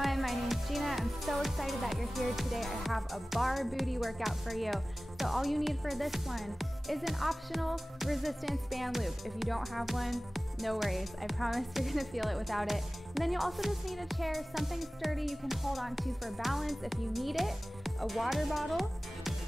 everyone. My name is Gina. I'm so excited that you're here today. I have a barre booty workout for you. So all you need for this one is an optional resistance band loop. If you don't have one, no worries. I promise you're gonna feel it without it. And then you'll also just need a chair, something sturdy you can hold on to for balance if you need it, a water bottle.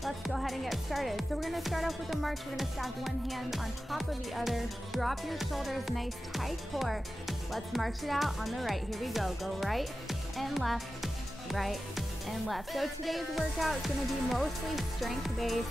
Let's go ahead and get started. So we're gonna start off with a march. We're gonna stack one hand on top of the other. Drop your shoulders, nice tight core. Let's march it out on the right. Here we go. Go right and left, right and left. So today's workout is gonna be mostly strength based,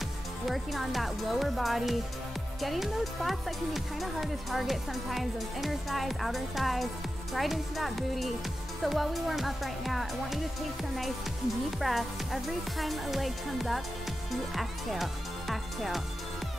working on that lower body, getting those spots that can be kind of hard to target sometimes, those inner thighs, outer thighs, right into that booty. So while we warm up right now, I want you to take some nice deep breaths. Every time a leg comes up, you exhale, exhale.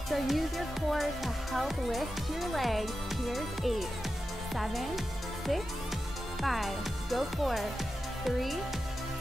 So use your core to help lift your legs. Here's eight, seven, six, five, go four, three,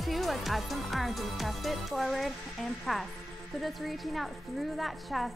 two, let's add some arms. We press it forward and press. So just reaching out through that chest,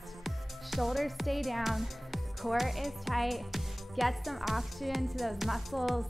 shoulders stay down, core is tight, get some oxygen to those muscles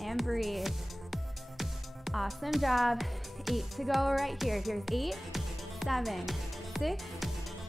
and breathe. Awesome job. Eight to go right here. Here's eight, seven, six,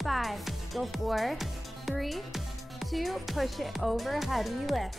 five, go four, three, two, push it overhead, we lift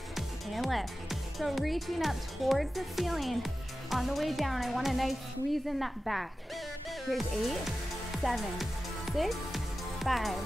and lift. So reaching up towards the ceiling on the way down, I want a nice squeeze in that back. Here's eight, seven, six, five,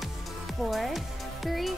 four, three,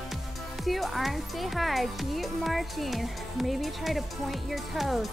two, arms stay high, keep marching. Maybe try to point your toes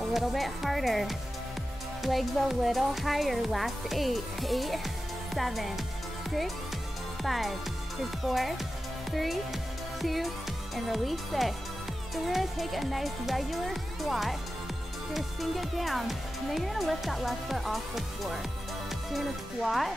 a little bit harder. Legs a little higher, last eight, eight, seven, six, five, here's four, three, two, and release it. So we're gonna take a nice regular squat. You're sink it down, and then you're gonna lift that left foot off the floor. So you're gonna squat,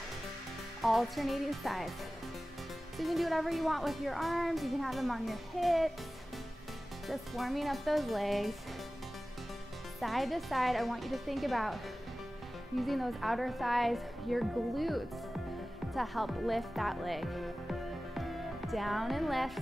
alternating sides. So you can do whatever you want with your arms. You can have them on your hips. Just warming up those legs. Side to side, I want you to think about using those outer thighs, your glutes, to help lift that leg. Down and lift.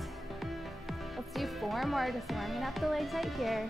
Let's do four more, just warming up the legs right here.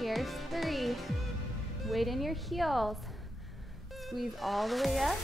Here's three. Weight in your heels. Squeeze all the way up.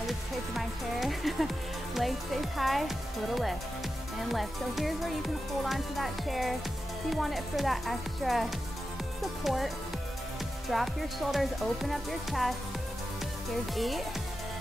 I just picked my chair. Leg stays high, little lift and lift. So here's where you can hold on to that chair if you want it for that extra support. Drop your shoulders, open up your chest. Here's eight,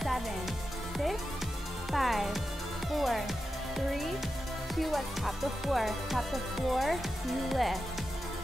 seven, six, five, four, three, two. Let's tap the floor. Tap the floor, you lift.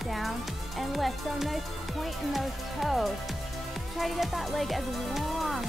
Down and lift. So nice point in those toes. Try to get that leg as long,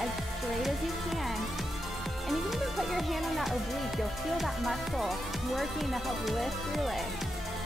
as straight as you can. And you can even put your hand on that oblique. You'll feel that muscle working to help lift your leg.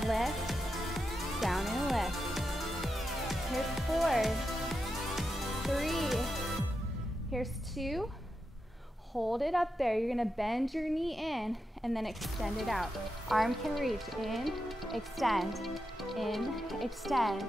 Lift, down and lift. Here's four, three, here's two. Hold it up there. You're gonna bend your knee in and then extend it out. Arm can reach in, extend, in, extend.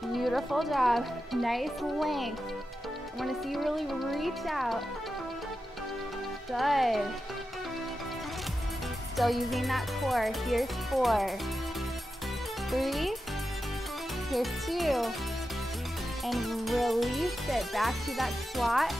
Beautiful job. Nice length. I wanna see you really reach out. Good. Still using that core. Here's four, three, here's two, and release it back to that squat.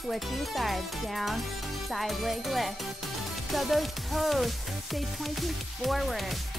Switching sides, down, side leg lift. So those toes stay pointing forward.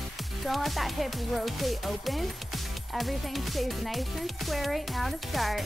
Don't let that hip rotate open. Everything stays nice and square right now to start.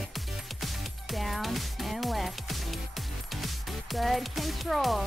Down and lift. Good control.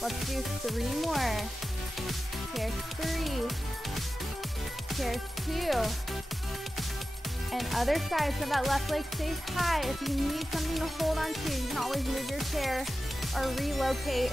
Let's do three more. Here's three. Here's two. And other side, so that left leg stays high. If you need something to hold on to, you can always move your chair or relocate.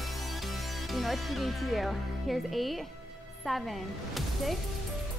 You know you need to do. Here's eight, seven, six,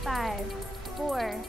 five, four,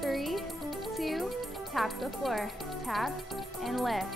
three, two, tap the floor. Tap and lift.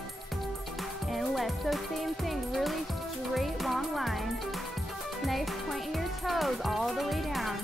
And lift. So same thing, really straight, long line. Nice point in your toes all the way down.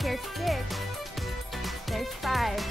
Here's six. There's five.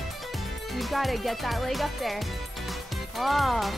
You've gotta get that leg up there. Oh,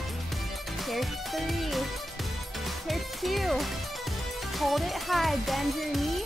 here's three. Here's two. Hold it high, bend your knee,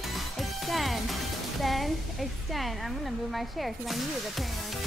extend. Then extend. I'm gonna move my chair because I need it apparently.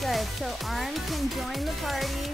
Good, so arms can join the party.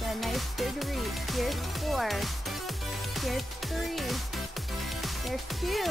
Good, nice big reach. Here's four. Here's three. There's two.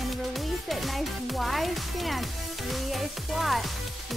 And release it. Nice wide stance. Plie squat.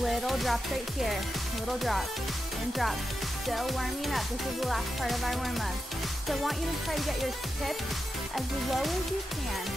Little drops right here. Little drop and drop. Still warming up. This is the last part of our warm up. So I want you to try to get your hips as low as you can.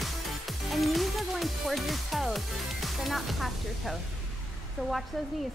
And knees are going towards your toes. They're not past your toes. So watch those knees.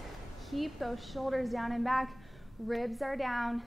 Keep those shoulders down and back. Ribs are down.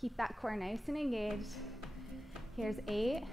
Keep that core nice and engaged. Here's eight,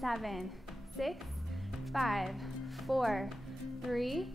seven, six, five, four, three,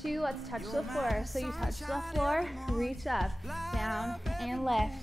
two. Let's touch the floor. So you touch the floor, reach up, down, and lift.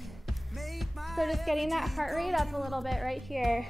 So just getting that heart rate up a little bit right here.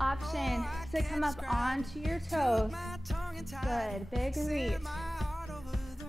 Option to come up onto your toes. Good, big reach.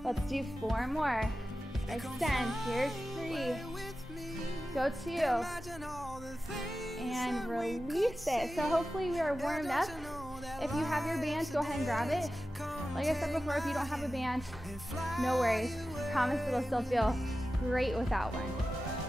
Let's do four more. Extend, here's three. Go two. And release it. So hopefully we are warmed up. If you have your band, go ahead and grab it. Like I said before, if you don't have a band, no worries. Promise it'll still feel great without one.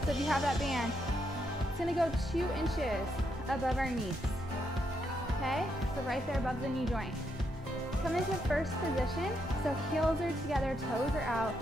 So if you have that band, it's gonna go two inches above our knees. Okay, so right there above the knee joint. Come into first position. So heels are together, toes are out.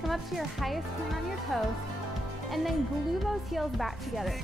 Come up to your highest point on your toes, and then glue those heels back together.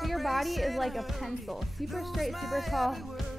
So your body is like a pencil, super straight, super tall.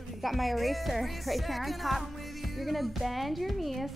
I've got my eraser right here on top. You're gonna bend your knees.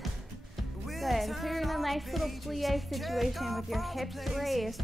Good. So you're in a nice little plie situation with your hips raised.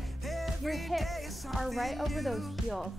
Your hips are right over those heels.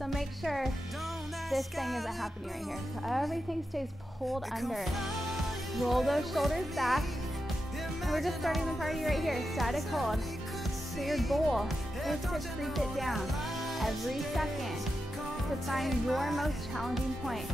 So make sure this thing isn't happening right here. So everything stays pulled under. Roll those shoulders back. We're just starting the party right here, static hold. So your goal is to creep it down every second to find your most challenging point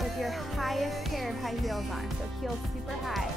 with your highest pair of high heels on. So heels super high.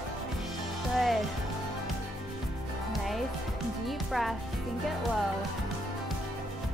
Good. Nice. Deep breath. Sink it low.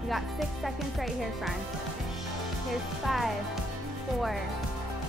You got six seconds right here, friends. Here's five, four,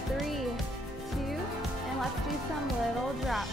three, two, and let's do some little drops.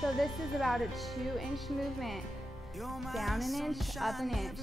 So this is about a two inch movement. Down an inch, up an inch.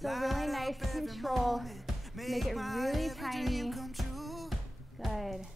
So really nice control. Make it really tiny. Good.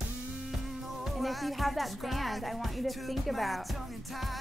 And if you have that band, I want you to think about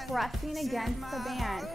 pressing against the band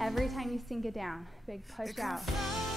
every time you sink it down. Big push out.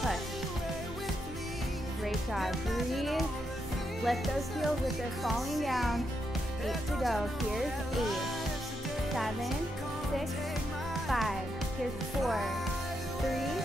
Push. Great job. Breathe. Lift those heels if they're falling down. Eight to go. Here's eight, seven, six, five. Here's four, three,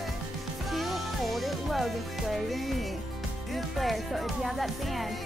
two. Hold it low. Just flare your knees. You flare. So if you have that band,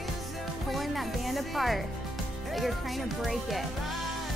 pulling that band apart, like you're trying to break it.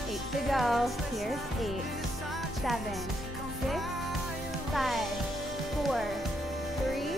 Eight to go. Here's eight, seven, six, five, four, three,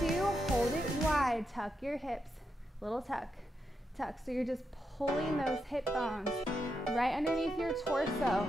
two. Hold it wide. Tuck your hips. Little tuck. Tuck. So you're just pulling those hip bones right underneath your torso.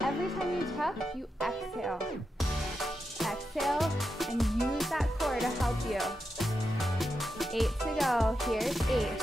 Every time you tuck, you exhale. Exhale and use that core to help you. Eight to go. Here's eight,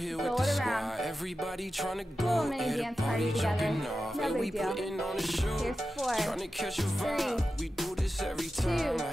hips. Roll it around. Everybody trying to go mini dance party together. No big deal. Here's four, Trying to catch a vibe. We do this every time. two,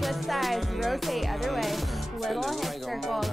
Switch sides, rotate other way. Little hip circles.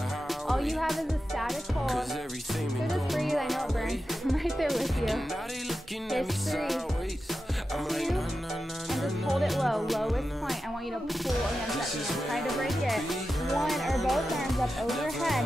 All you have is a static hold. So just breathe, I know it burns. I'm right there with you. Now they looking at me Here's three, sideways. I'm like, two, and just hold it low, low, na, want you to pull against that band. Try to break it. One or both arms up overhead.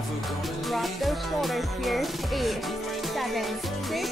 Drop those shoulders. here. eight, seven, six,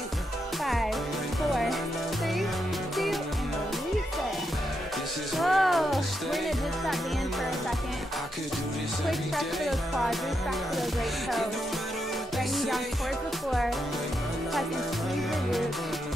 five, four, three, two, and release it. Whoa, we're gonna ditch that band for a second. Quick stretch for those quads, reach back to those right toes. Right knee down towards the floor. Tuck and squeeze your glutes.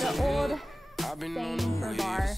The old same or bar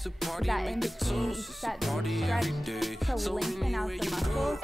that in between each set stretch to lengthen out the muscles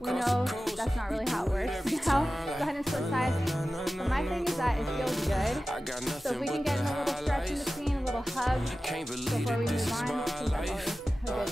we know that's not really how it works you know. Go ahead and switch sides. But my thing is that it feels good. So if we can get in a little stretch in between, a little hug before we move on, always a good.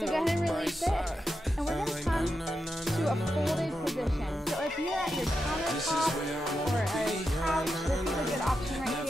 So go ahead and release it. And we're going to come to a folded position. So if you're at your countertop or a couch, this is a good option right here.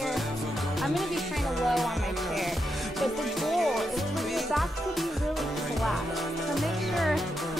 I'm going to be kind of low on my chair. But the goal is for your back to be really flat. So make sure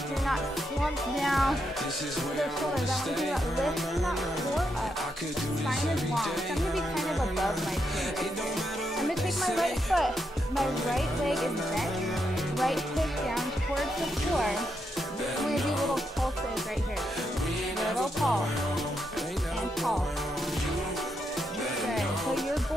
you're not slumped down to the shoulders. I want to lift that floor up. Spine is long. So I'm going to be kind of above my chair. I'm going to take my right foot. My right leg is bent. Right hip down towards the floor. We're going to do little pulses right here. Little pulse. And pulse.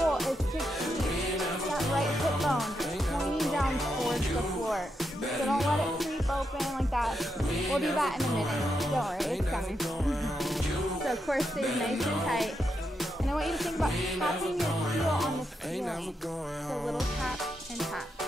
Goal is to keep that right hip bone pointing down towards the floor. So don't let it creep open like that. We'll do that in a minute. Don't worry, it's coming. So core stays nice and tight. And I want you to think about tapping your heel on the ceiling. So little tap and tap.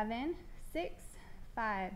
Seven, six, five,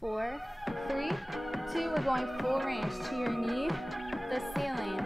four, three, two. We're going full range to your knee, the ceiling,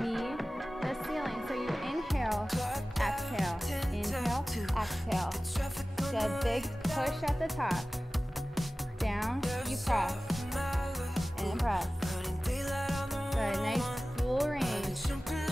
knee, the ceiling. So you inhale, exhale, inhale, exhale. Good, big push at the top. Down, you press, and press. Good, nice full range.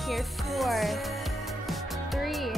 Here's four, three,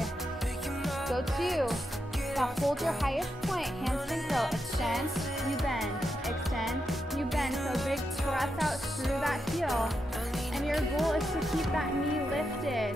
go two. Now hold your highest point, hamstring curl, extend, you bend, extend, you bend. So big press out through that heel. And your goal is to keep that knee lifted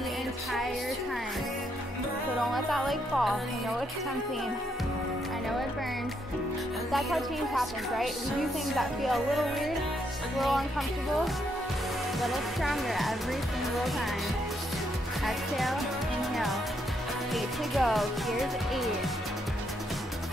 the entire time. So don't let that leg fall. I know it's tempting. I know it burns. That's how change happens, right? We do things that feel a little weird, a little uncomfortable, a little stronger every single time. Exhale, inhale. Eight to go. Here's eight.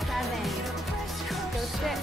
Seven. Go six.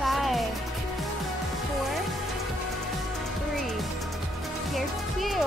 Five. Four. Three. Here's two.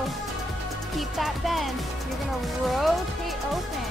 Keep that bend. You're gonna rotate open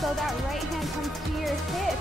so that right hand comes to your hip.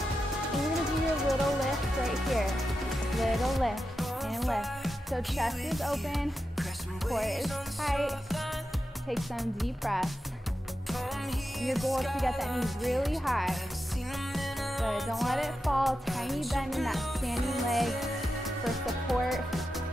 And you're gonna do your little lift right here. Little lift and lift. So chest is open, core is tight. Take some deep breaths. Your goal is to get that knee really high. Good. Don't let it fall. Tiny bend in that standing leg for support.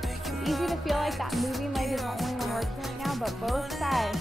It's easy to feel like that moving leg is the only one working right now, but both sides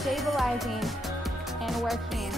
stabilizing and working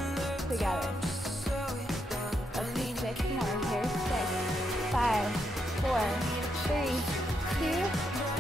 together. Let's do six more. Here's six, five, four, three, two.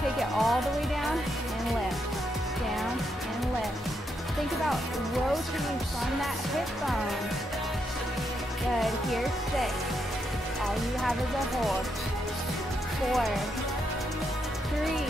Take it all the way down and lift. Down and lift. Think about rotating from that hip bone. Good. Here's six. All you have is a hold. Four, three,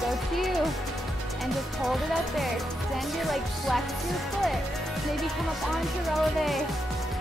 go two, and just hold it up there. Extend your leg, flex your foot. Maybe come up onto releve.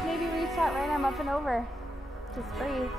Maybe reach that right arm up and over. Just breathe.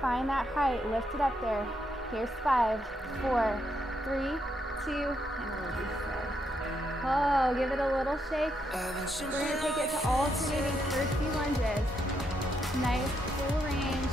Find that height, lift it up there. Here's five, four, three, two. Oh, give it a little shake. We're gonna take it to alternating curtsy lunges. Nice full range.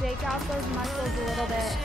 Shake out those muscles a little bit.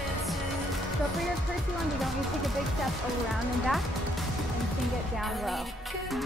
So for your curtsy lunge, don't need to take a big step around and back and sink it down low. Good.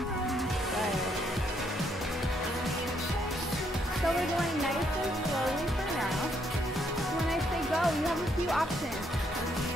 So we're going nice and slowly for now. When I say go, you have a few options.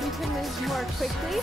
You can move more quickly,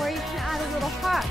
or you can add a little hop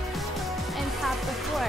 and tap the floor.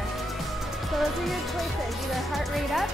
So those are your choices, either heart rate up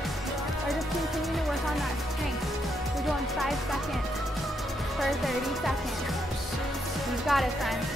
or just continue to work on that strength. We're going five seconds for 30 seconds. You've got it, friends.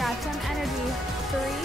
Got some energy. Three,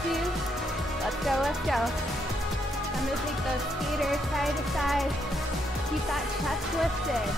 two, let's go, let's go. I'm gonna take those skaters side to side. Keep that chest lifted.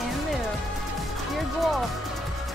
And move. Your goal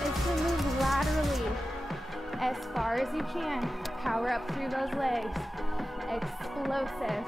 is to move laterally as far as you can. Power up through those legs. Explosive.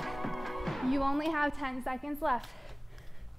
You only have 10 seconds left.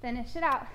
Finish it out.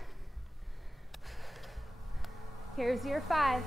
Here's your five,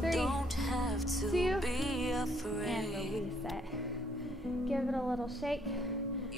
three, two, and release it. Give it a little shake.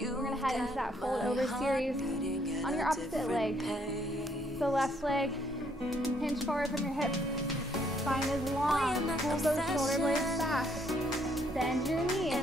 We're gonna head into that fold over series on your opposite leg. So left leg, hinge forward from your hips. Spine is long. Pull those shoulder blades back. Bend your knees.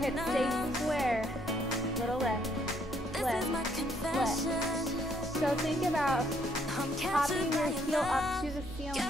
Hips stay square. Little lift. Lift. Lift. So think about popping your heel up to the ceiling.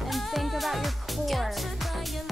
And think about your core.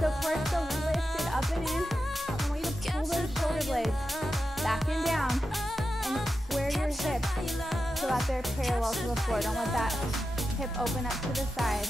So core still lifted up and in. I want you to pull those shoulder blades back and down and square your hips so that they're parallel to the floor. Don't let that hip open up to the side.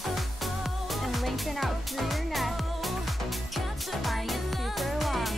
And lengthen out through your neck. Spine is super long.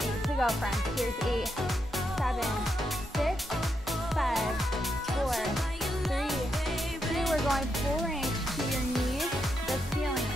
Eight to go, friends. Here's eight, seven, six, five, four, three, two. We're going full range to your knee, the ceiling,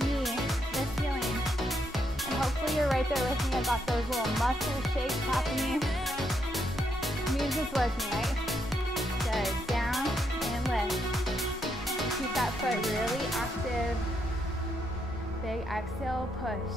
knee, the ceiling. And hopefully you're right there with me. I got those little muscle shakes happening. Music's with me, right? Good. Down and lift. Keep that foot really active. Big exhale, push.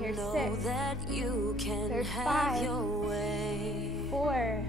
Here's six. that you can There's have five. your way. Four,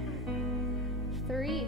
three,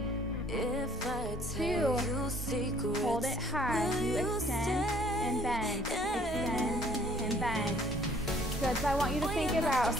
If I Two. tell you secrets, hold it high. You extend and bend, extend and bend. Good, so I want you to think about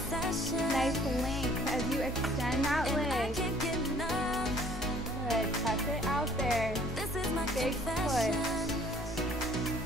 nice length as you extend that leg. can't get enough. Good, tuck it out there. This is my Big confession.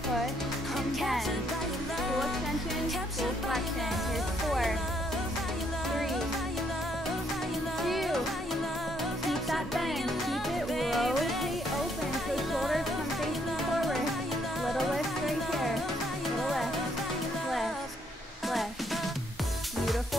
Push and captured bend. by your Full extension, full Captured by your flexion. Here's four,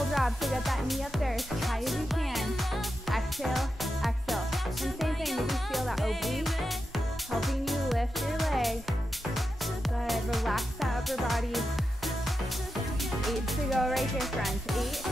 Beautiful job. So get that knee up there as high as you can. Exhale. Exhale. And same thing. You feel that oblique? Helping you lift your leg. Good. Relax that upper body. Eight to go right here, friends. Eight,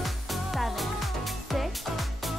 seven, six,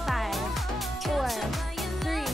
five, four, three,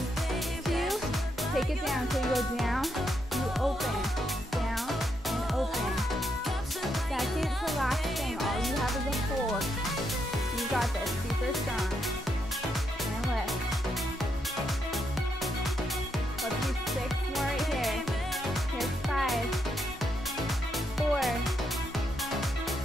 two. Take it down. So you go down, you open, down, and open. Second to last thing. All you have is a hold. Got this. Super strong. And lift. Let's do six more right here. Here's five, four,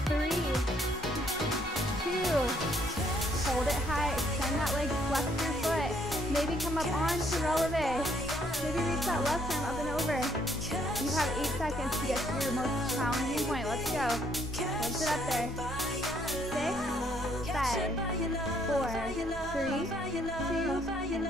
three, two. Hold it high. Extend that leg. Flex your foot. Maybe come up onto releve. Maybe reach that left arm up and over. You have eight seconds to get to your most challenging point. Let's go. Lift it up there. Five, four, three, two, and.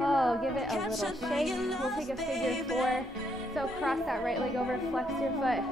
Oh, give it a little shake. We'll take a figure four. So cross that right leg over, flex your foot.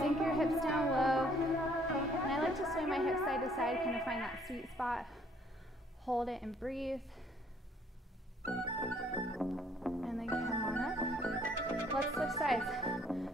Sink your hips down low. And I like to sway my hips side to side, kind of find that sweet spot. Hold it and breathe. And then come on up. Let's switch sides.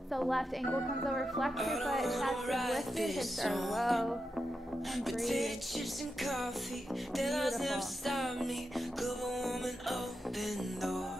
So left ankle comes over, flex your foot, chest is lifted, hips are low. And Potato breathe. chips and coffee. Deadlines Beautiful. never stop me. Good woman, open door.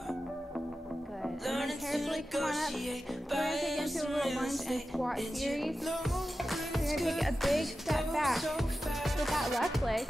Good. And then Learning to carefully come on up. negotiate. We're gonna take into a lunge and squat series. You're gonna take a big step back with that left leg,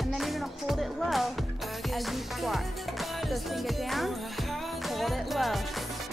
and then you're gonna hold it low as you squat. So sink it down, hold it low.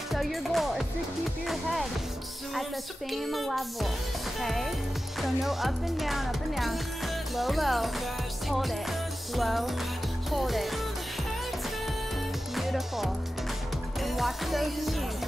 So your goal is to keep your head at the same level, okay? So no up and down, up and down, low, low, hold it, low, hold it. Beautiful. And watch those knees.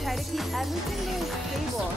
Try to keep everything really stable.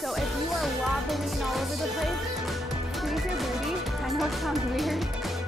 So if you are wobbling all over the place, squeeze your booty. I know it sounds weird,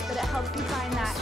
but it helps you find that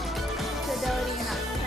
stability and that.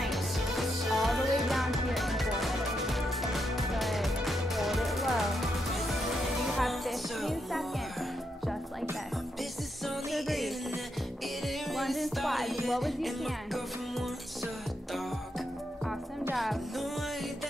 All the way down to your ankle. Good. Hold it low. You have 15 seconds, just like this. Two, internet. Lunge and squat as low as you can. Awesome job.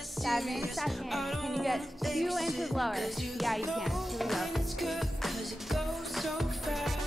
Seven seconds. Can you get two inches lower? Yeah, you can. Here we go.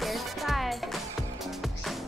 Here's five.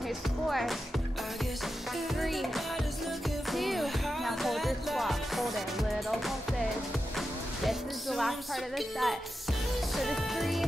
Here's four. Three. last part of this set. So the three,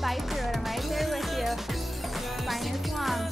fight through it. I'm right here with you. Spine is long.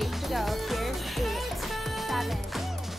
Eight to go. Here's eight, seven,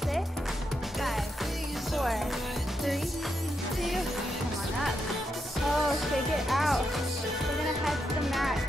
six, five, four, three, two. Come on up. Oh, shake it out. We're gonna head to the mat.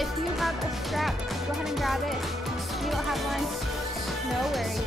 If you have a strap, go ahead and grab it. If you don't have one, no worries.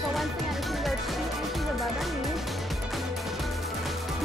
But one thing, I just gonna go two inches above our knees,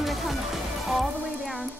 Gonna come all the way down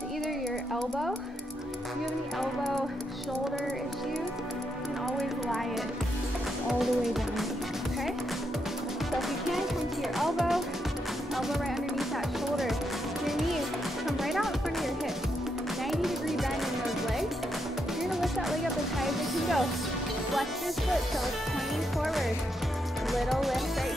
to either your elbow. If you have any elbow, shoulder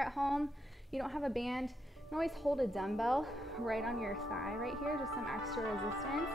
at home, you don't have a band, you can always hold a dumbbell right on your thigh right here, just some extra resistance.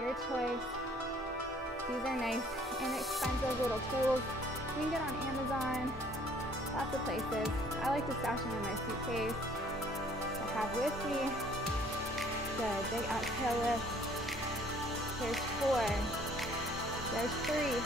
Your choice. These are nice, inexpensive little tools. You can get on Amazon, lots of places. I like to stash them in my suitcase. I have with me. Good, big exhale lift. There's four. There's three.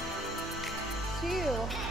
Two.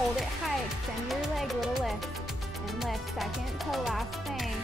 Hold it high, extend your leg, little lift. And lift, second to last thing.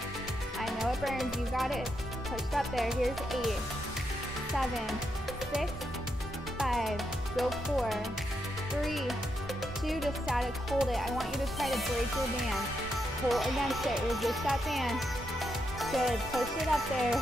I know it burns, you got it. Pushed up there, here's eight, seven, six, five, go four, three, two, just static, hold it. I want you to try to break your band. Pull against it, resist that band. Good, push it up there.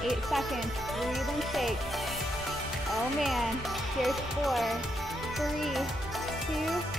Eight seconds, breathe and shake. Oh man, here's four, three, two.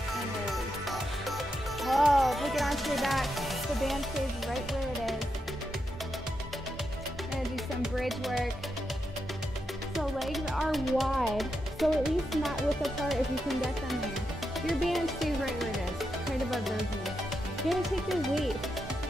Oh, take it onto your back. The band stays right where it is. We're gonna do some bridge work. So legs are wide, so at least not width apart if you can get them there. Your band stays right where it is, right above those knees. You're gonna take your weight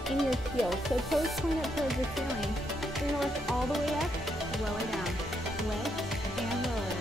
in your heels, so toes point up towards the ceiling. You're gonna lift all the way up, lower down. Lift and lower.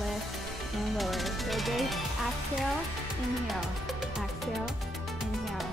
Lift and lower. So big exhale, inhale. Exhale, inhale.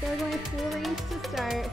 So we're going full range to start.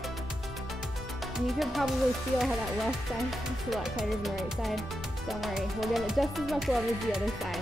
And you could probably feel how that left side is a lot tighter than the right side. Don't worry, we'll give it just as much love as the other side.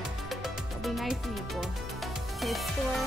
It'll be nice and equal. Here's four,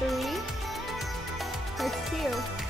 three, here's two.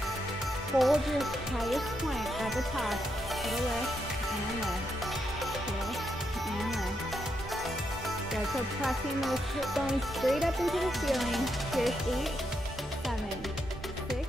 Hold your highest point at the top. Little lift and Good, so pressing those hip bones straight up into the ceiling. Here's eight, seven, six,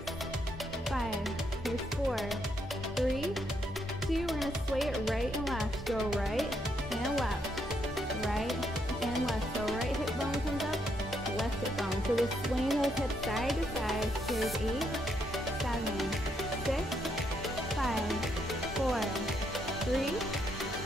five. Here's four, three, two. We're gonna sway it right and left. Go right and left, right and left. So right hip bone comes up, left hip bone. So we're swaying those hips side to side. Here's eight, seven, six, five, four, three,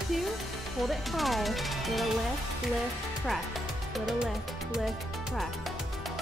two. Hold it high. Little lift, lift, press. Little lift, lift, press.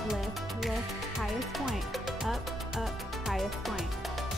Lift, lift, highest point. Up, up, highest point.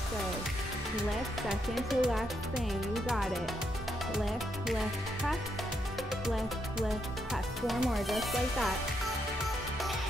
Good. Lift, second to last thing. You got it. Lift, lift, press. Lift, lift, press. Four more, just like that.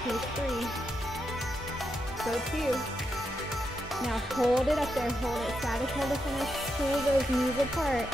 Here's three. Go two. Now hold it up there. Hold it static. Hold it finish. Pull those knees apart.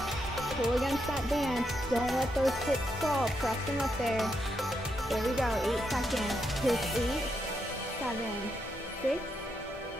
Pull against that band. Don't let those hips fall. Press them up there. There we go. Eight seconds. Here's eight, seven, six,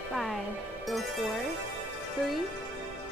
five. Go four, three,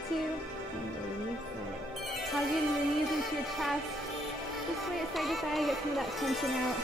two, and release it. Hugging your knees into your chest. Just sway it side to side. Get some of that tension out.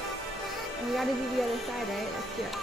And we gotta do the other side, right? Let's do it.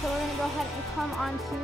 So we're gonna go ahead and come onto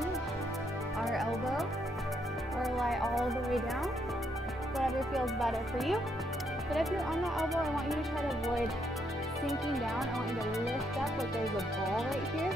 our elbow or lie all the way down. Whatever feels better for you. But if you're on the elbow, I want you to try to avoid sinking down. I want you to lift up like there's a ball right here.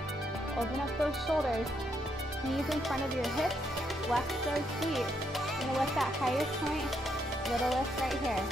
Open up those shoulders. Knees in front of your hips. Flex those feet. You're gonna lift that highest point. Little lift right here.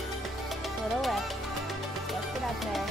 Little lift. Lift it up there.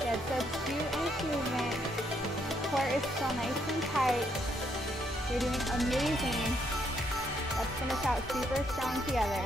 Good. So two inch movement. Core is still nice and tight. You're doing amazing. Finish out super strong together.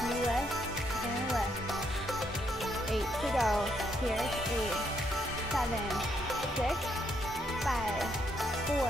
You lift and lift. Eight to go. Here's eight, seven, six, five, four,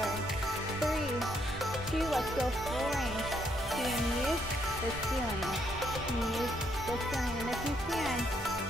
three, two. Let's go full range. So your knees, the ceiling. Knees, the ceiling. And if you can,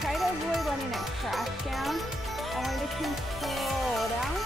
try to avoid letting it crash down. I want you to control down.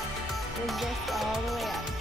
Resist all the way up.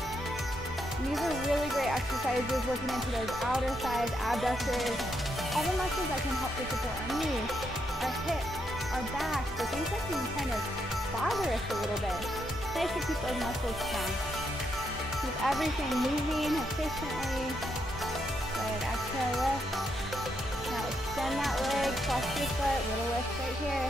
These are really great exercises working into those outer thighs, abductors, all the muscles that can help to support our knees, our hips, our backs, the things that can kind of bother us a little bit. It's nice to keep those muscles strong. Keep everything moving efficiently. Good, exhale, lift. Now extend that leg, flex your foot, little lift right here.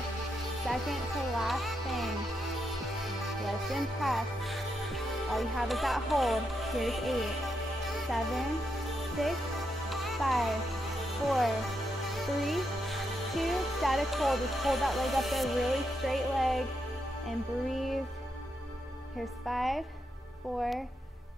Second to last thing. Lift and press. All you have is that hold. Here's eight, seven, six, five, four, three, two. Static hold. Just hold that leg up there, really straight leg, and breathe. Here's five, four,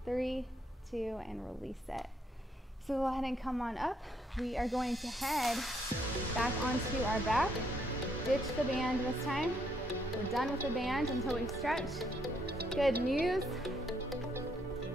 three, two, and release it. So go ahead and come on up. We are going to head back onto our back. Ditch the band this time. We're done with the band until we stretch. Good news.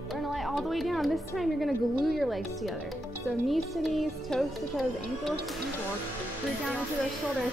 We're gonna lie all the way down. This time you're gonna glue your legs together. So knees to knees, toes to toes, ankles to ankles. Root down into those shoulders.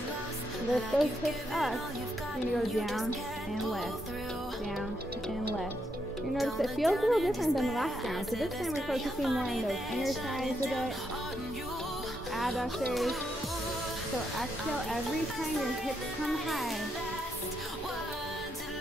Lift those hips up. You're gonna go down and lift. Down and lift. You notice it feels a little different than the last round. So this time we're focusing more on those inner thighs a bit. Adductors. So exhale every time your hips come high.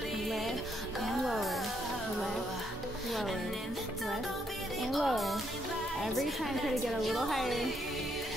Lift and lower. Lift, lower. Lift and lower. Every time try to get a little higher.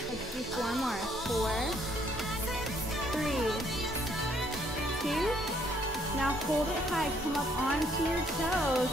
Let's do four more. Four, three, two. Now hold it high. Come up onto your toes.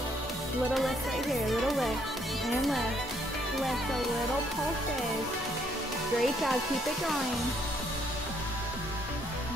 Little lift right here. Little lift and lift. Lift a little pulses. Great job. Keep it going.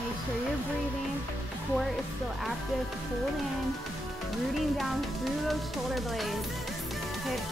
Make sure you're breathing. Core is still active. Hold in. Rooting down through those shoulder blades. Hips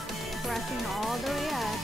pressing all the way up.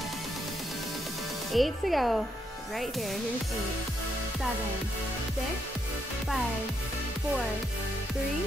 Eight to go. Right here. Here's eight, seven, six, five, four, three,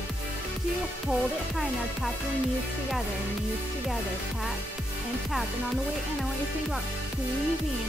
two. Hold it high. Now tap your knees together. Knees together. Tap and tap. And on the way in, I want you to think about squeezing,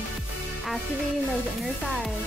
activating those inner thighs.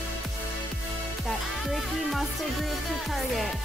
That tricky muscle group to target.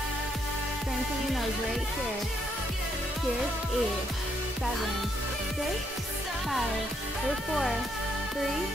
Strengthening those right here. Here's eight, seven, six, five, or four, three,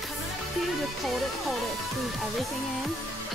two. Just hold it, hold it. Squeeze everything in.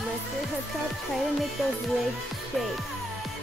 Lift your hips up. Try to make those legs shake.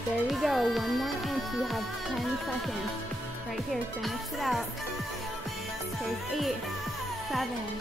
There we go. One more inch. You have 10 seconds. Right here. Finish it out. Here's eight, seven,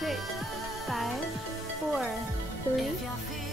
six, five, four, three,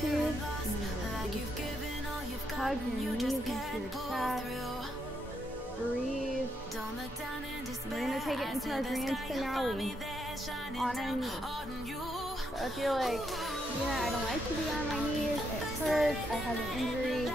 two, release. Hug your knees into your chest. Breathe. We're gonna take it into our grand finale. On our knees. So if you're like, yeah, I don't like to be on my knees, it hurts, I have an injury,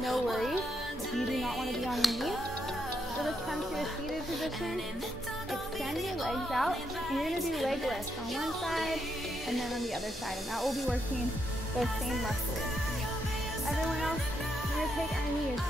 no worries. If you do not want to be on your knees, so just come to a seated position, extend your legs out, and you're gonna do leg lifts on one side and then on the other side, and that will be working those same muscles. Everyone else, we're gonna take our knees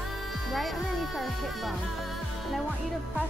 right underneath our hip bone, and I want you to press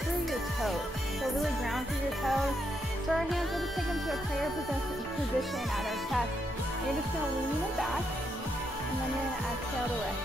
through your toes. So really ground through your toes. So our hands, we'll just take them to a prayer position, at our chest. And you're just gonna lean it back, and then you're gonna exhale to lift.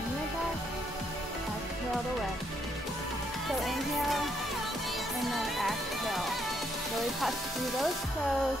Lean it back, exhale to lift. So inhale, and then exhale. Really press through those toes,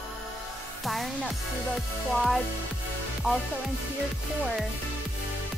firing up through those quads, also into your core.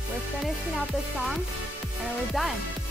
We're finishing out this song, and we're done.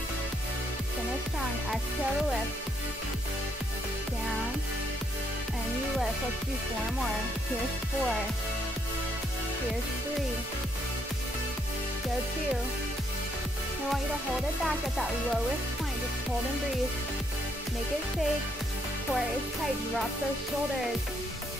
Finish strong. Exhale to lift. Down. And you lift. Let's do four more. Here's four. Here's three. Go two. I want you to hold it back at that lowest point. Just hold and breathe. Make it shake. Core is tight. Drop those shoulders.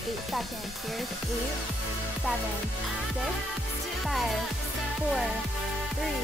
Eight seconds. Here's eight, seven, six, five, four, three,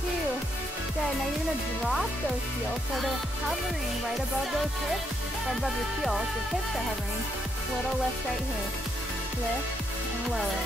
two. Good. Now you're gonna drop those heels so they're hovering right above those hips, right above your heels. Your hips are hovering. Little lift right here. lift and lower,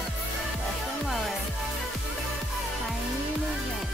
lift and lower. Tiny movement.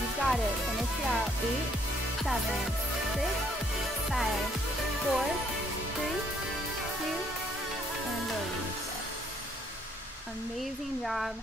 You got it. Finish it out. Eight, seven, six, five, four, three, two, and release. Amazing job.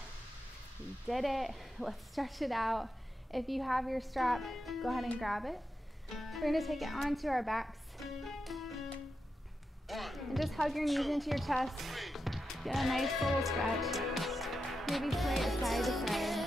You did it. Let's stretch it out. If you have your strap, go ahead and grab it. We're gonna take it onto our backs. And just hug your knees into your chest. Get a nice little stretch. Maybe sway it side to side.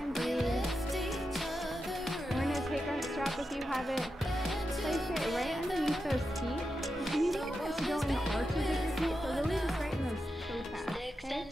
And breathe. We're gonna take our strap if you have it. Place it right underneath those feet. And you it to go in the arches of your feet, so really just right in those toe pads. Okay?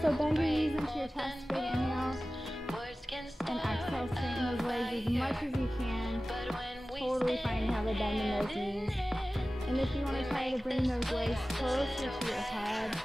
So bend your knees into your chest, big inhale. And exhale, straighten those legs as much as you can. Totally to have a bend in those knees. And if you want to try to bring those legs closer to your head,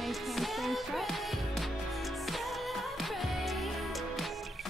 nice hamstring stretch.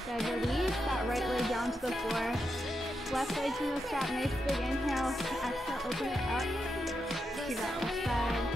Good, release that right leg down to the floor. Left leg from the strap, nice big inhale. Exhale, open it up to that left side.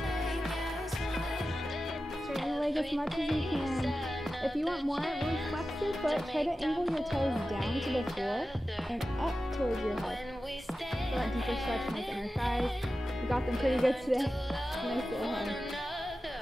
Straighten the leg as much as you can. If you want more, really flex your foot. Try to angle your toes down to the floor and up towards your head. Feel that deeper stretch in those inner thighs. You got them pretty good today. Nice little hug.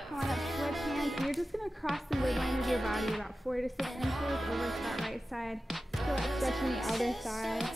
Come on up, switch hands. And you're just gonna cross the midline of your body about four to six inches over to that right side. Feel that stretch in the other thigh.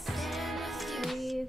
Breathe.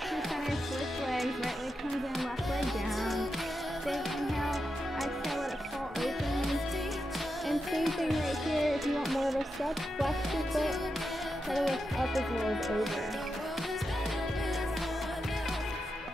Back to center, switch legs. Right leg comes in, left leg down. Big inhale, exhale, let it fall open. And same thing right here. If you want more of a stretch, flex your foot. Try to lift up as well as over.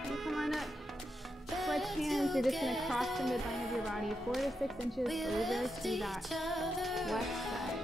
And come on up. Switch hands. You're just gonna cross the midline of your body, four to six inches over to that left side.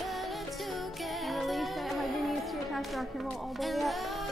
And release it. Hug your knees to your chest. Rock and roll all the way up.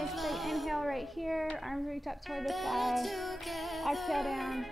Nice big inhale right here. Arms reach up toward the sky. Exhale down.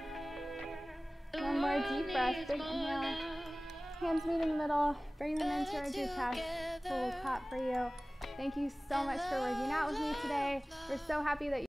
One more deep breath. Big inhale. Hands meet in the middle. Bring them in towards your chest. Full clap for you. Thank you so much for working out with me today. We're so happy that you